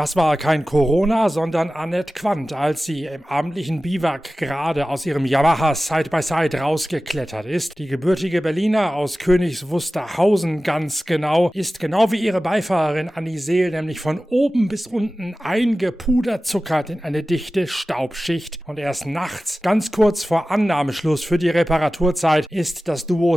Das war kein Corona, sondern Annette Quandt, als sie im abendlichen Biwak gerade aus ihrem Yamaha Side-by-Side rausgeklettert ist. Die gebürtige Berliner aus Königs Wusterhausen ganz genau, ist genau wie ihre Beifahrerin Annie Seel nämlich von oben bis unten eingepuderzuckert in eine dichte Staubschicht. Und erst nachts, ganz kurz vor Annahmeschluss für die Reparaturzeit, ist das Duo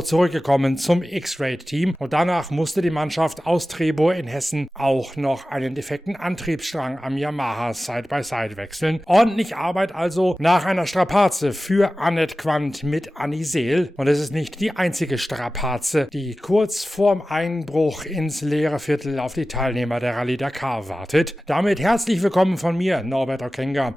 zurückgekommen zum X-Raid-Team. Und danach musste die Mannschaft aus Trebur in Hessen auch noch einen defekten Antrieb Antriebsstrang am Yamaha Side-by-Side wechseln. Ordentlich Arbeit also nach einer Strapaze für Annette Quandt mit Annie Seel. Und es ist nicht die einzige Strapaze, die kurz vorm Einbruch ins leere Viertel auf die Teilnehmer der Rallye Dakar wartet. Damit herzlich willkommen von mir, Norbert Okenga,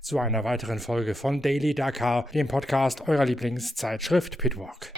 zu einer weiteren Folge von Daily Dakar, dem Podcast eurer Lieblingszeitschrift Pitwalk.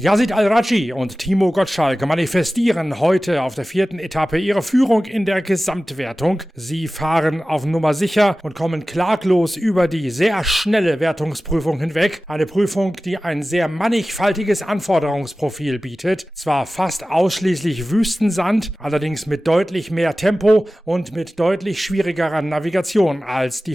Yazid Al-Raji und Timo Gottschalk manifestieren heute auf der vierten Etappe ihre Führung in der Gesamtwertung. Sie fahren auf Nummer sicher und kommen klaglos über die sehr schnelle Wertungsprüfung hinweg. Eine Prüfung, die ein sehr mannigfaltiges Anforderungsprofil bietet. Zwar fast ausschließlich Wüstensand, allerdings mit deutlich mehr Tempo und mit deutlich schwierigerer Navigation als die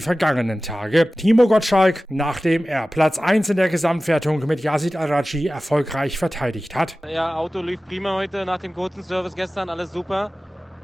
vergangenen Tage. Timo Gottschalk, nachdem er Platz 1 in der Gesamtwertung mit Yazid Al-Raji erfolgreich verteidigt hat. Ja, Auto lief prima heute nach dem kurzen Service gestern, alles super.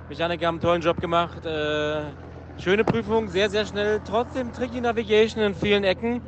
Mechaniker haben einen tollen Job gemacht. Äh, schöne Prüfung, sehr, sehr schnell. Trotzdem tricky Navigation in vielen Ecken.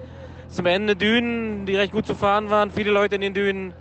Zum Ende Dünen, die recht gut zu fahren waren. Viele Leute in den Dünen.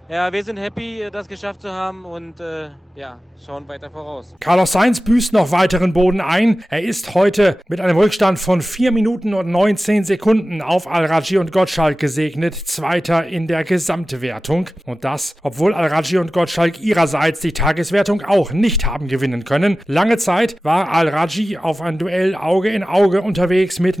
Ja, wir sind happy, das geschafft zu haben und äh, ja, schauen weiter voraus. Carlos Sainz büßt noch weiteren Boden ein. Er ist heute mit einem Rückstand von 4 Minuten und 19 Sekunden auf Al-Raji und Gottschalk gesegnet, Zweiter in der Gesamtwertung. Und das, obwohl Al-Raji und Gottschalk ihrerseits die Tageswertung auch nicht haben gewinnen können. Lange Zeit war Al-Raji auf ein Duell Auge in Auge unterwegs mit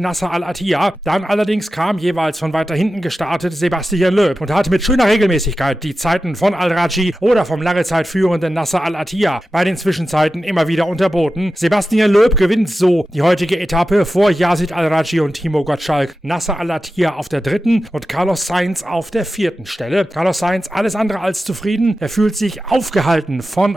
Nasser Al-Attiyah. Dann allerdings kam jeweils von weiter hinten gestartet Sebastian Loeb und hat mit schöner Regelmäßigkeit die Zeiten von Al-Raji oder vom lange Zeit führenden Nasser Al-Attiyah bei den Zwischenzeiten immer wieder unterboten. Sebastian Loeb gewinnt so die heutige Etappe vor Yazid Al-Raji und Timo Gottschalk. Nasser Al-Attiyah auf der dritten und Carlos Sainz auf der vierten Stelle. Carlos Sainz alles andere als zufrieden. Er fühlt sich aufgehalten von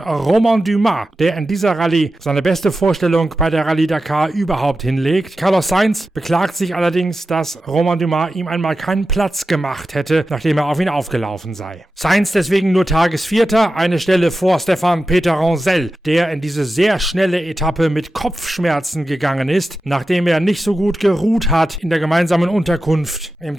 Romain Dumas, der in dieser Rallye seine beste Vorstellung bei der Rallye Dakar überhaupt hinlegt. Carlos Sainz beklagt sich allerdings, dass Romain Dumas ihm einmal keinen Platz gemacht hätte, nachdem er auf ihn aufgelaufen sei. Sainz deswegen nur Tagesvierter, eine Stelle vor Stefan Peter Rancel, der in diese sehr schnelle Etappe mit Kopfschmerzen gegangen ist, nachdem er nicht so gut geruht hat in der gemeinsamen Unterkunft im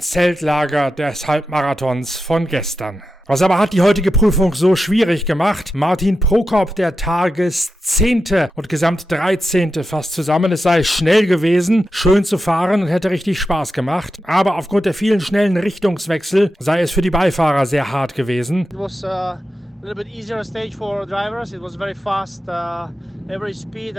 Zeltlager des Halbmarathons von gestern. Was aber hat die heutige Prüfung so schwierig gemacht? Martin Prokop, der Tageszehnte und Gesamt 13. fast zusammen. Es sei schnell gewesen, schön zu fahren und hätte richtig Spaß gemacht. Aber aufgrund der vielen schnellen Richtungswechsel sei es für die Beifahrer sehr hart gewesen. Was uh, a little bit easier stage for drivers. It was very fast, uh, every speed,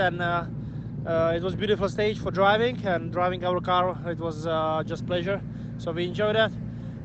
and uh, uh, it was beautiful stage for driving. And driving our car, it was uh, just pleasure. So we enjoyed that.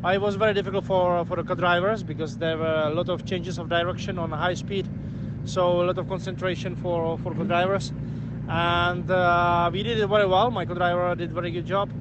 It was very difficult for for the co-drivers because there were a lot of changes of direction on high speed, so a lot of concentration for for co-drivers. And uh, we did it very well. My co-driver did very good job.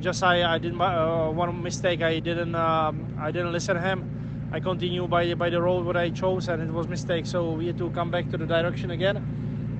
Just I, I did my, uh, one mistake. I didn't um, I didn't listen to him. I continue by by the road what I chose, and it was mistake. So we had to come back to the direction again.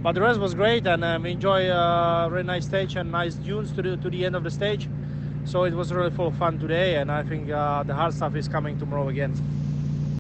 But the rest was great, and um, enjoy a very nice stage and nice dunes to the to the end of the stage. So it was really full of fun today, and I think uh, the hard stuff is coming tomorrow again.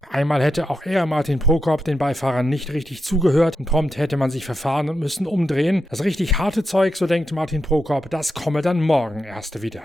Einmal hätte auch er, Martin Prokop, den Beifahrern nicht richtig zugehört und prompt hätte man sich verfahren und müssen umdrehen. Das richtig harte Zeug, so denkt Martin Prokop, das komme dann morgen erst wieder.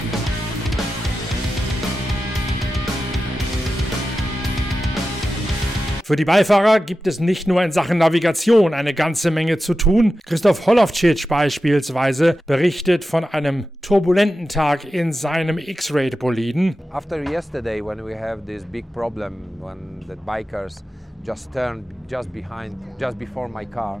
Für die Beifahrer gibt es nicht nur in Sachen Navigation eine ganze Menge zu tun. Christoph Holovcic beispielsweise berichtet von einem turbulenten Tag in seinem X-Raid-Boliden. After yesterday, when we have this big problem, when the bikers just turned just behind, just before my car,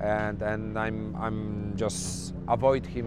and and I'm I'm just avoid him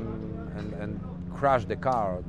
and and crash the car.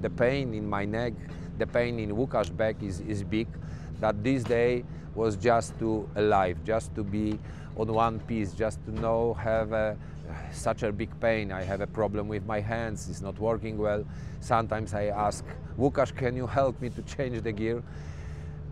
The pain in my neck, the pain in Wuka's back is, is big. That this day was just to alive, just to be on one piece, just to know have a, such a big pain. I have a problem with my hands, it's not working well. Sometimes I ask, Łukasz, can you help me to change the gear?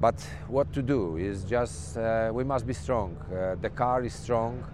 But what to do is just, uh, we must be strong. Uh, the car is strong,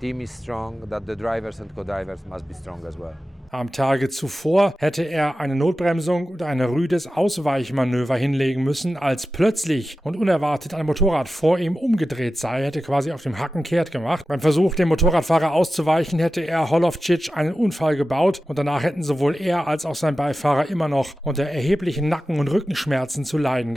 team is strong, that the drivers and co-drivers must be strong as well. Am Tage zuvor hätte er eine Notbremsung und ein rüdes Ausweichmanöver hinlegen müssen, als plötzlich und unerwartet ein Motorrad vor ihm umgedreht sei, hätte quasi auf dem Hacken kehrt gemacht. Beim Versuch, dem Motorradfahrer auszuweichen, hätte er Holovcic einen Unfall gebaut und danach hätten sowohl er als auch sein Beifahrer immer noch unter erheblichen Nacken- und Rückenschmerzen zu leiden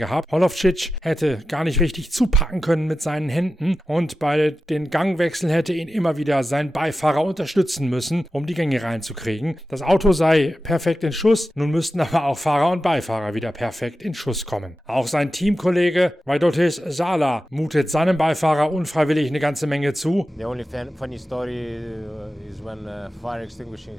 gehabt. Holovcic hätte gar nicht richtig zupacken können mit seinen Händen und bei den Gangwechseln hätte ihn immer wieder sein Beifahrer unterstützen müssen, um die Gänge reinzukriegen. Das Auto sei perfekt in Schuss, nun müssten aber auch Fahrer und Beifahrer wieder perfekt in Schuss kommen. Auch sein Teamkollege Vaidotis Sala mutet seinem Beifahrer unfreiwillig eine ganze Menge zu. The only funny story uh, is when a fire extinguishing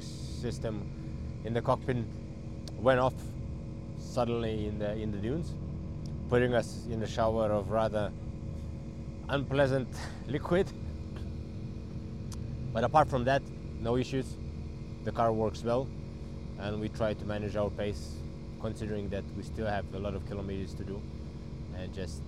system in the cockpit went off suddenly in the in the dunes, putting us in a shower of rather unpleasant liquid. But apart from that, no issues. The car works well and we try to manage our pace considering that we still have a lot of kilometers to do and just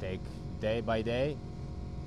take day by day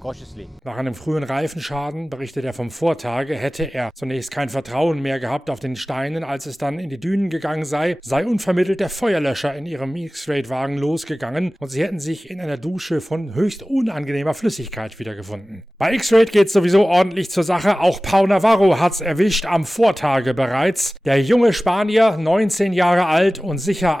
cautiously. Nach einem frühen Reifenschaden, berichtet er vom Vortage, hätte er zunächst kein Vertrauen mehr gehabt auf den Steinen, als es dann in die Dünen gegangen sei, sei unvermittelt der Feuerlöscher in ihrem X-Raid-Wagen losgegangen und sie hätten sich in einer Dusche von höchst unangenehmer Flüssigkeit wiedergefunden. Bei X-Raid geht es sowieso ordentlich zur Sache. Auch Pau Navarro hat's erwischt am Vortage bereits. Der junge Spanier, 19 Jahre alt und sicher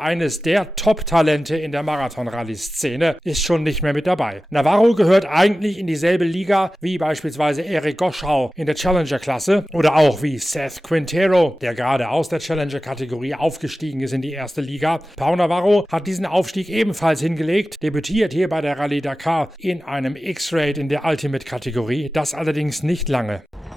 eines der Top-Talente in der Marathon-Rallye-Szene, ist schon nicht mehr mit dabei. Navarro gehört eigentlich in die dieselbe Liga wie beispielsweise Eric Goschau in der Challenger-Klasse oder auch wie Seth Quintero, der gerade aus der Challenger-Kategorie aufgestiegen ist in die erste Liga. Pau Navarro hat diesen Aufstieg ebenfalls hingelegt, debütiert hier bei der Rallye Dakar in einem X-Raid in der Ultimate-Kategorie, das allerdings nicht lange.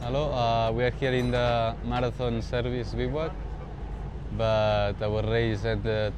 Hello, uh, we are here in the Marathon Service Bivouac, but our race ended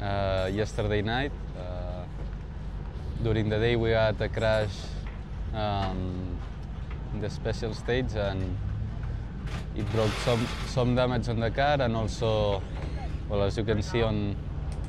uh, yesterday night. Uh, during the day we had a crash um, in the special stage and it broke some, some damage on the car and also, well, as you can see on,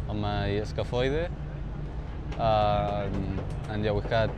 on my scaphoid. Uh, and, and yeah, we had,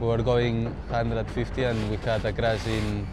we were going 150 and we had a crash in,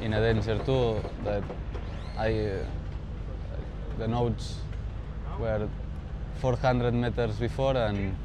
in a danger too that I, uh, the notes were 400 meters before and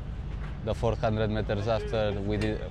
the 400 meters after we did,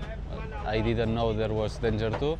I didn't know there was danger too.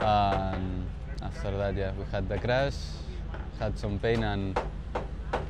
And after that, yeah, we had the crash, had some pain, and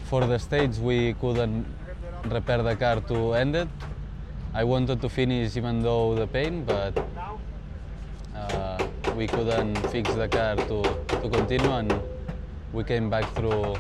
for the stage we couldn't repair the car to end it. I wanted to finish even though the pain, but uh, we couldn't fix the car to, to continue, and we came back through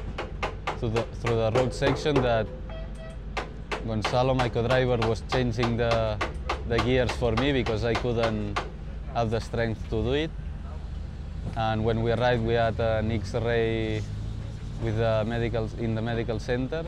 through the, through the road section that Gonzalo, my co-driver, was changing the the gears for me because I couldn't have the strength to do it. And when we arrived, we had an X-ray with the medical in the medical center,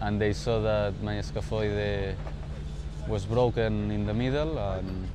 and they saw that my scaphoid was broken in the middle, and,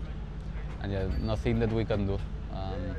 and yeah, nothing that we can do. Um,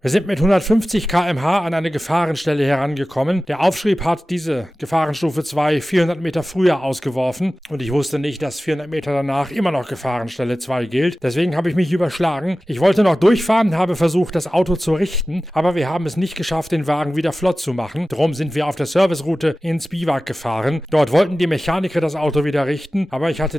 Wir sind mit 150 km/h an eine Gefahrenstelle herangekommen. Der Aufschrieb hat diese Gefahrenstufe 2 400 Meter früher ausgeworfen und ich wusste nicht, dass 400 Meter danach immer noch Gefahrenstelle 2 gilt. Deswegen habe ich mich überschlagen. Ich wollte noch durchfahren, habe versucht, das Auto zu richten, aber wir haben es nicht geschafft, den Wagen wieder flott zu machen. Darum sind wir auf der Serviceroute ins Biwak gefahren. Dort wollten die Mechaniker das Auto wieder richten, aber ich hatte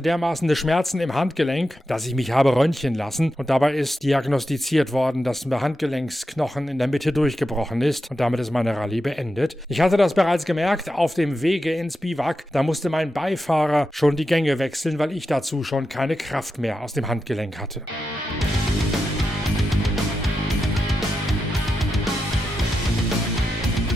dermaßen Schmerzen im Handgelenk, dass ich mich habe röntgen lassen und dabei ist diagnostiziert worden, dass ein Handgelenks Knochen in der Mitte durchgebrochen ist und damit ist meine Rallye beendet. Ich hatte das bereits gemerkt auf dem Wege ins Biwak. Da musste mein Beifahrer schon die Gänge wechseln, weil ich dazu schon keine Kraft mehr aus dem Handgelenk hatte.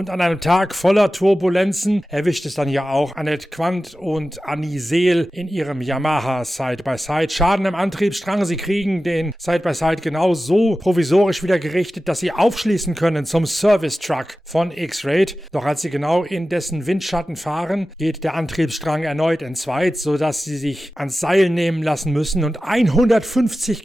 Und an einem Tag voller Turbulenzen erwischt es dann ja auch Annette Quandt und Annie Seel in ihrem Yamaha Side-by-Side. Schaden im Antriebsstrang. Sie kriegen den Side-by-Side genau so provisorisch wieder gerichtet, dass sie aufschließen können zum Service-Truck von X-Raid. Doch als sie genau in dessen Windschatten fahren, geht der Antriebsstrang erneut entzweit, sodass sie sich ans Seil nehmen lassen müssen und 150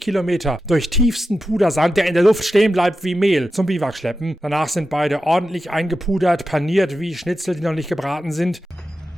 Kilometer durch tiefsten Pudersand, der in der Luft stehen bleibt wie Mehl, zum Biwak schleppen. Danach sind beide ordentlich eingepudert, paniert wie Schnitzel, die noch nicht gebraten sind.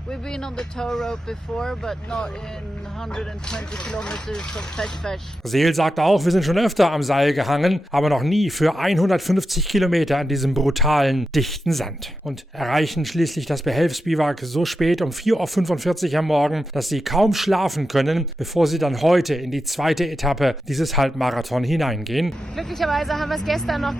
We've been on the tow road before, but not in 120 kilometers of fesh fesh. Seel sagt auch, wir sind schon öfter am Seil gehangen, aber noch nie für 150 Kilometer an diesem brutalen, dichten Sand. Und erreichen schließlich das Behelfsbiwak so spät um 4.45 Uhr am Morgen, dass sie kaum schlafen können, bevor sie dann heute in die zweite Etappe dieses Halbmarathon hineingehen. Glücklicherweise haben wir es gestern noch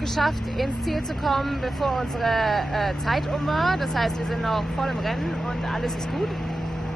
geschafft, ins Ziel zu kommen, bevor unsere äh, Zeit um war. Das heißt, wir sind noch voll im Rennen und alles ist gut.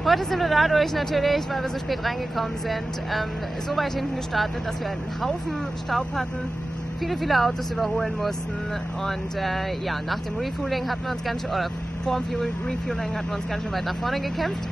Heute sind wir dadurch natürlich, weil wir so spät reingekommen sind, ähm, so weit hinten gestartet, dass wir einen Haufen Staub hatten, viele, viele Autos überholen mussten und äh, ja, nach dem Refueling hatten wir uns ganz schön, oder vor dem Refueling hatten wir uns ganz schön weit nach vorne gekämpft.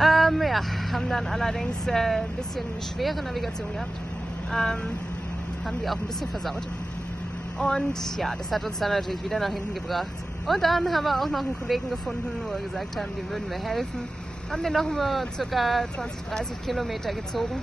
Ähm, ja, haben dann allerdings äh, ein bisschen schwere Navigation gehabt, ähm, haben die auch ein bisschen versaut. Und ja, das hat uns dann natürlich wieder nach hinten gebracht. Und dann haben wir auch noch einen Kollegen gefunden, wo wir gesagt haben, dem würden wir helfen. Haben den noch mal ca. 20, 30 Kilometer gezogen.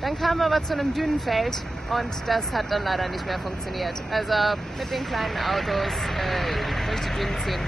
Dann kamen wir aber zu einem Dünenfeld und das hat dann leider nicht mehr funktioniert. Also mit den kleinen Autos äh, durch die Dünen ziehen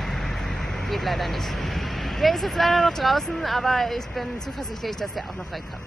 geht leider nicht. Der ist jetzt leider noch draußen, aber ich bin zuversichtlich, dass der auch noch reinkommt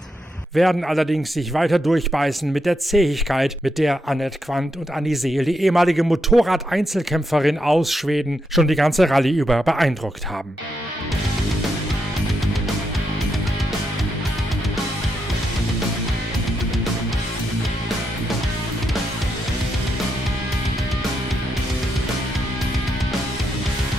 werden allerdings sich weiter durchbeißen mit der Zähigkeit, mit der Annette Quandt und Annie Seel, die ehemalige Motorrad-Einzelkämpferin aus Schweden, schon die ganze Rallye über beeindruckt haben.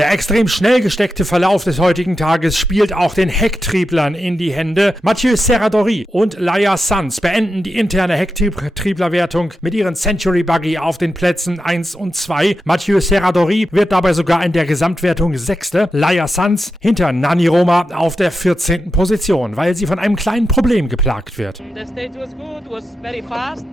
Der extrem schnell gesteckte Verlauf des heutigen Tages spielt auch den Hecktrieblern in die Hände. Mathieu Serradori und Laia Sanz beenden die interne Hecktrieblerwertung mit ihren Century Buggy auf den Plätzen 1 und 2. Mathieu Serradori wird dabei sogar in der Gesamtwertung Sechste. Laia Sanz hinter Nani Roma auf der 14. Position, weil sie von einem kleinen Problem geplagt wird. The stage was good, was very fast.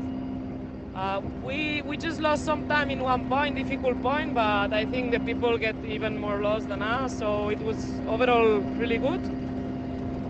Uh, we, we just lost some time in one point, difficult point, but I think the people get even more lost than us, so it was overall really good.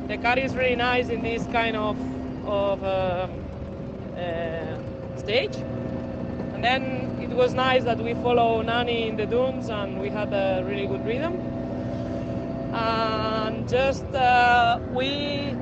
The car is really nice in this kind of, of uh, uh, stage. And then it was nice that we follow Nani in the dunes and we had a really good rhythm. And just uh, we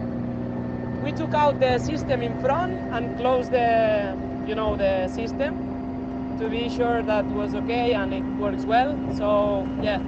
we took out the system in front and closed the you know the system to be sure that was okay and it works well. So yeah,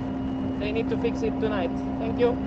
they need to fix it tonight. Thank you.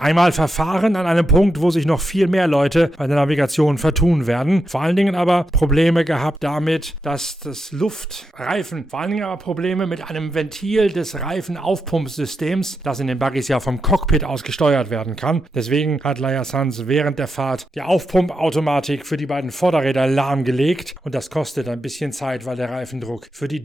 Einmal verfahren an einem Punkt, wo sich noch viel mehr Leute bei der Navigation vertun werden. Vor allen Dingen aber Probleme gehabt damit, dass das Luftreifen, vor allen Dingen aber Probleme mit einem Ventil des Reifenaufpumpsystems, das in den Buggies ja vom Cockpit aus gesteuert werden kann. Deswegen hat Laia Sanz während der Fahrt die Aufpumpautomatik für die beiden Vorderräder lahmgelegt und das kostet ein bisschen Zeit, weil der Reifendruck für die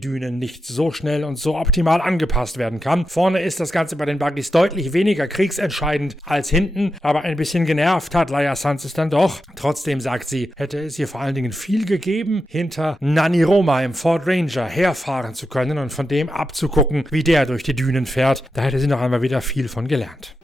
Dünen nicht so schnell und so optimal angepasst werden kann. Vorne ist das Ganze bei den Buggies deutlich weniger kriegsentscheidend als hinten, aber ein bisschen genervt hat Laia Sanz dann doch. Trotzdem sagt sie, hätte es ihr vor allen Dingen viel gegeben, hinter Nani Roma im Ford Ranger herfahren zu können und von dem abzugucken, wie der durch die Dünen fährt. Da hätte sie noch einmal wieder viel von gelernt.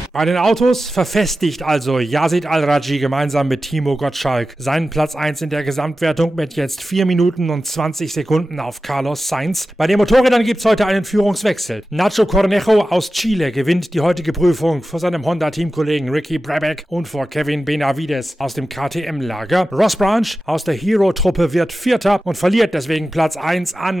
Bei den Autos verfestigt also Yazid Al-Raji gemeinsam mit Timo Gottschalk seinen Platz 1 in der Gesamtwertung mit jetzt 4 Minuten und 20 Sekunden auf Carlos Sainz. Bei den Motorrädern gibt es heute einen Führungswechsel. Nacho Cornejo aus Chile gewinnt die heutige Prüfung vor seinem Honda-Teamkollegen Ricky Brabeck und vor Kevin Benavides aus dem KTM-Lager. Ross Branch aus der Hero-Truppe wird Vierter und verliert deswegen Platz 1 an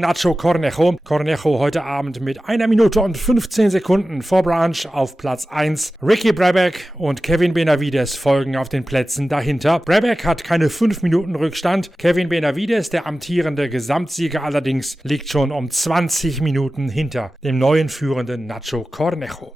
Nacho Cornejo. Cornejo heute Abend mit einer Minute und 15 Sekunden vor Branch auf Platz 1. Ricky Brabeck und Kevin Benavides folgen auf den Plätzen dahinter. Brabeck hat keine 5 Minuten Rückstand. Kevin Benavides, der amtierende Gesamtsieger allerdings, liegt schon um 20 Minuten hinter dem neuen führenden Nacho Cornejo.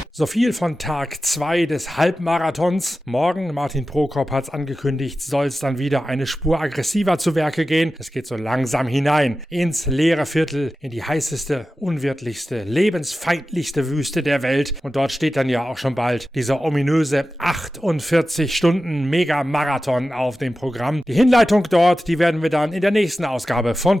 So viel von Tag 2 des Halbmarathons. Morgen, Martin Prokop hat es angekündigt, soll es dann wieder eine Spur aggressiver zu Werke gehen. Es geht so langsam hinein ins leere Viertel, in die heißeste, unwirtlichste, lebensfeindlichste Wüste der Welt. Und dort steht dann ja auch schon bald dieser ominöse 48 Stunden Mega-Marathon auf dem Programm. Die Hinleitung dort, die werden wir dann in der nächsten Ausgabe von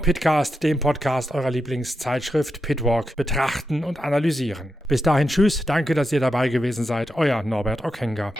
Pitcast, dem Podcast eurer Lieblingszeitschrift Pitwalk, betrachten und analysieren. Bis dahin, tschüss, danke, dass ihr dabei gewesen seid. Euer Norbert Okenga.